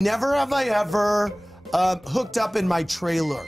Never have I ever uh, hooked up in my trailer.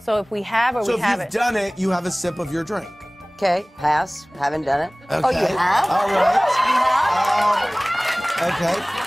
So if we have or So we if you've done it, you have a sip of your drink. Okay, pass. Haven't done it. Okay. Oh, you have? All right. Um, okay.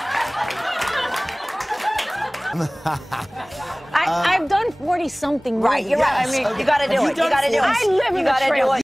I, I've done 40 something. Right, you're right. I mean, okay. you got to do it. You got to do it. I live in you a gotta trailer. do it.